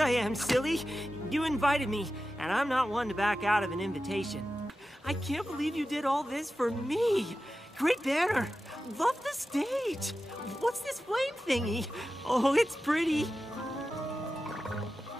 I am, silly. You invited me, and I'm not one to back out of an invitation. I can't believe you did all this for me. Great banner. Love the stage. What's this flame thingy? Oh, it's pretty.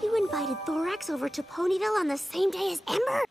You invited Thorax over to Ponyville on the same day as Ember?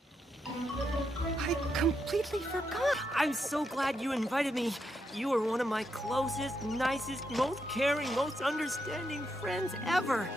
I completely forgot. I'm so glad you invited me. You are one of my closest, nicest, most caring, most understanding friends ever.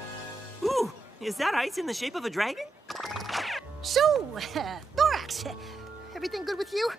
Ooh, is that ice in the shape of a dragon? So, Thorax, everything good with you?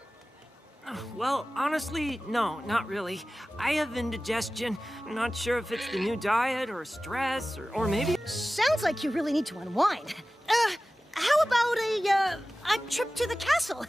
Well, honestly, no, not really. I have indigestion. I'm not sure if it's the new diet or stress or, or maybe. Sounds like you really need to unwind. Uh, how about a, uh, a trip to the castle?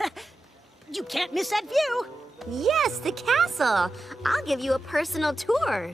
you can't miss that view. Yes, the castle. I'll give you a personal tour.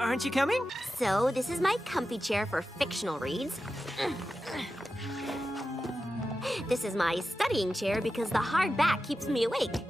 Aren't you coming? So, this is my comfy chair for fictional reads. This is my studying chair because the hard back keeps me awake.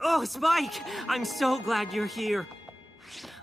Oh, Spike! I'm so glad you're here.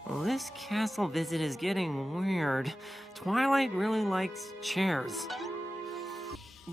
Well, this castle visit is getting weird. Twilight really likes chairs.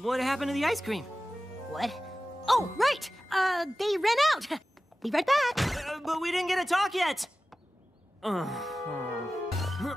What happened to the ice cream? What? Oh, right. Uh, they ran out. Be right back. But we didn't get to talk yet. Uh,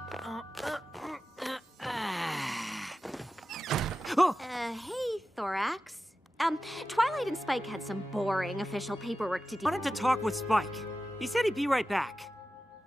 Oh. Uh, hey, Thorax. Um, Twilight and Spike had some boring official paperwork to do. Wanted to talk with Spike. He said he'd be right back.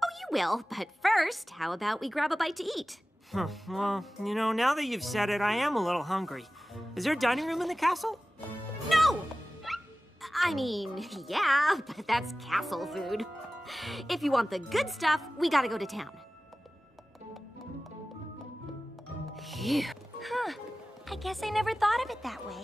Oh, you will, but first, how about we grab a bite to eat? Huh, well, you know, now that you've said it, I am a little hungry. Is there a dining room in the castle? No! I mean, yeah, but that's castle food. If you want the good stuff, we gotta go to town. Phew. Huh. I guess I never thought of it that way.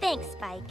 Thanks, Spike.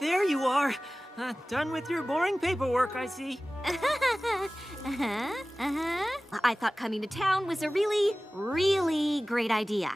There you are. Uh, done with your boring paperwork, I see. uh-huh, uh-huh. I thought coming to town was a really, really great idea.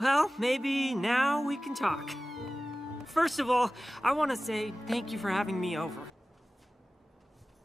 Well, maybe now we can talk. First of all, I want to say thank you for having me over.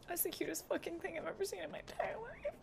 That's the cutest fucking thing I've ever seen in my entire life.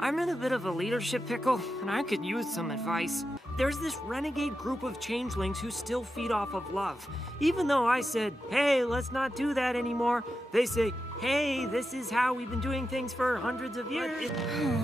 I'm in a bit of a leadership pickle, and I could use some advice. There's this renegade group of changelings who still feed off of love. Even though I said, hey, let's not do that anymore, they say, hey, this is how we've been doing things for hundreds of years.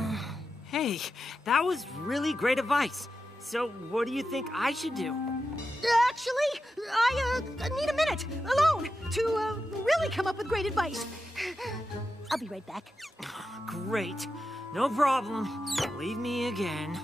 hey, that was really great advice. So, what do you think I should do? Actually, I uh, need a minute alone to uh, really come up with great advice. I'll be right back. Great. No problem. Leave me again.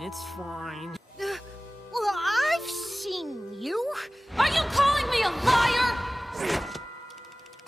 It's fine. Uh, well, I've seen you. Are you calling me a liar?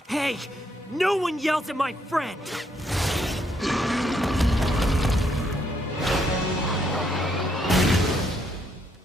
Hey, no one yells at my friend.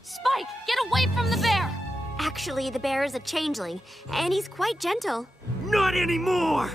Spike, get away from the bear! Actually, the bear is a changeling, and he's quite gentle. Not anymore!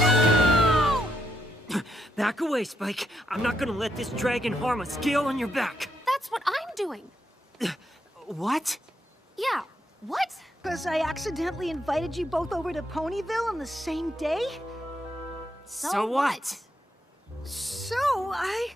No! Back away, Spike. I'm not gonna let this dragon harm a scale on your back. That's what I'm doing. what? Yeah, what? Because I accidentally invited you both over to Ponyville on the same day? So, so what? So, I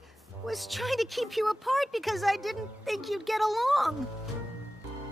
was trying to keep you apart because I didn't think you'd get along.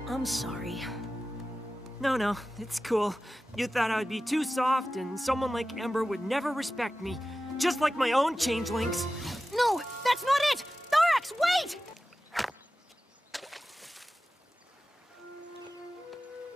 I'm sorry. No, no, it's cool. You thought I would be too soft and someone like Ember would never respect me. Just like my own changelings. No, that's not it! Thorax, wait!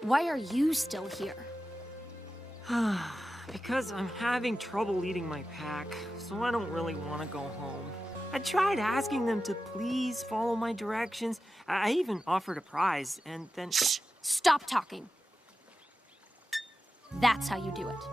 Why are you still here? because I'm having trouble leading my pack, so I don't really want to go home. I tried asking them to please follow my directions. I even offered a prize, and then... Shh! Stop talking. That's how you do it.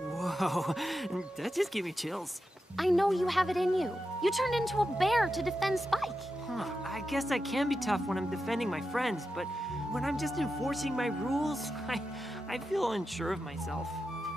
Whoa, that just gave me chills. I know you have it in you. You turned into a bear to defend Spike. Huh, I guess I can be tough when I'm defending my friends, but when I'm just enforcing my rules, I, I feel unsure of myself.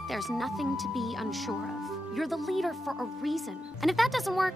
There's nothing to be unsure of. You're the leader for a reason. And if that doesn't work,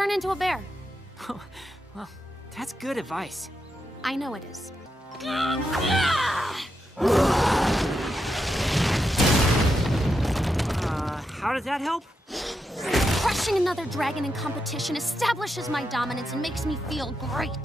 turn into a bear. well, that's good advice. I know it is. Uh, how does that help? Crushing another dragon in competition establishes my dominance and makes me feel great.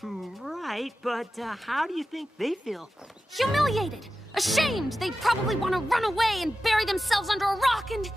Right, but uh, how do you think they feel? Humiliated, ashamed. They'd probably want to run away and bury themselves under a rock and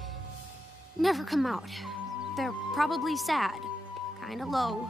never come out. They're probably sad, kind of low,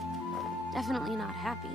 definitely not happy.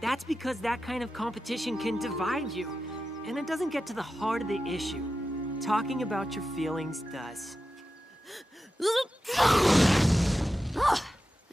That's because that kind of competition can divide you, and it doesn't get to the heart of the issue. Talking about your feelings does. I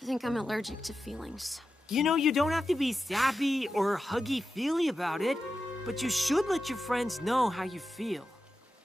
think I'm allergic to feelings. You know, you don't have to be sappy or huggy-feely about it, but you should let your friends know how you feel.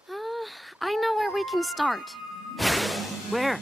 Uh, I know where we can start. Where?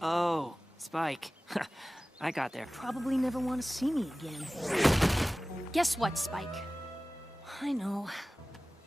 Oh, Spike. I got there. Probably never want to see me again. Guess what, Spike? I know.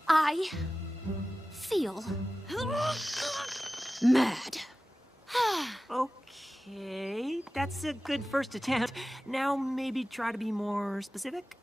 I feel mad. Okay, that's a good first attempt. Now maybe try to be more specific?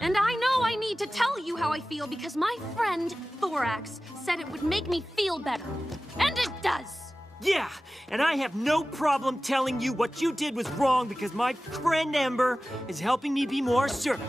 And I know I need to tell you how I feel because my friend Thorax said it would make me feel better. And it does. Yeah, and I have no problem telling you what you did was wrong because my friend Ember is helping me be more assertive.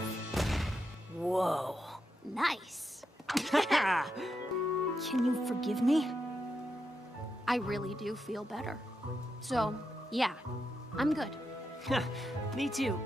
Whoa. Nice. Can you forgive me? I really do feel better. So, yeah, I'm good. me too.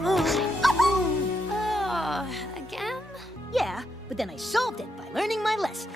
Uh, again? Yeah, but then I solved it by learning my lesson.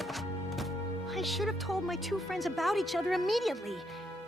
I should have told my two friends about each other immediately,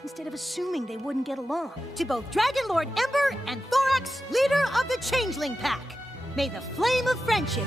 instead of assuming they wouldn't get along. To both Dragon Lord Ember and Thorax, leader of the Changeling Pack, may the flame of friendship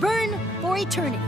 burn for eternity.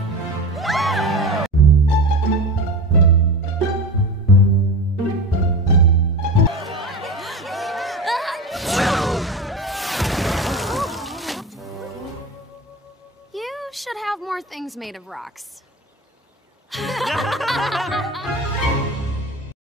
You should have more things made of rocks. Yeah.